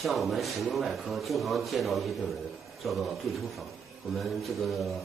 像我们神经外科经常见到一些病人，叫做对冲伤。我们这个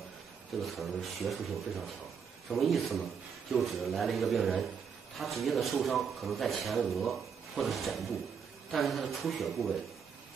这个词儿学术性非常强，什么意思呢？就指来了一个病人，他直接的受伤可能在前额或者是枕部，但是他的出血部位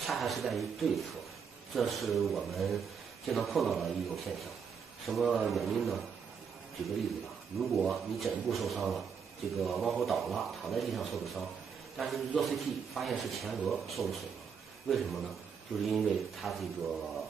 恰恰是在于对侧，这是我们经常碰到的一种现象。什么原因呢？举个例子吧，如果你枕部受伤了，这个往后倒了，躺在地上受的伤，但是做 CT 发现是前额受了损。为什么呢？就是因为他这个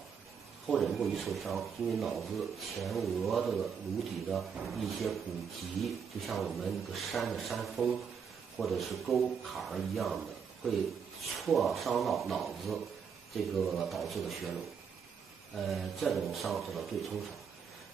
后枕部一受伤，因为脑子前额的颅底的一些骨棘，就像我们那个山的山峰或者是沟坎儿一样的，会挫伤到脑子，这个导致的血肿。呃，这种伤叫做对冲伤。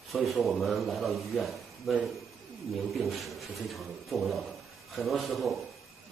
所以说，我们来到医院问明病史是非常重要的。很多时候，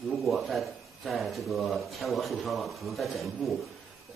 如果在在这个前额受伤了，可能在枕部，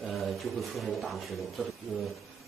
呃，就会出现一个大的血肿，这呃，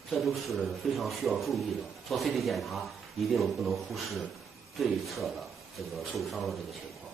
这都是非常需要注意的。做 CT 检查一定不能忽视对侧的这个受伤的这个情况。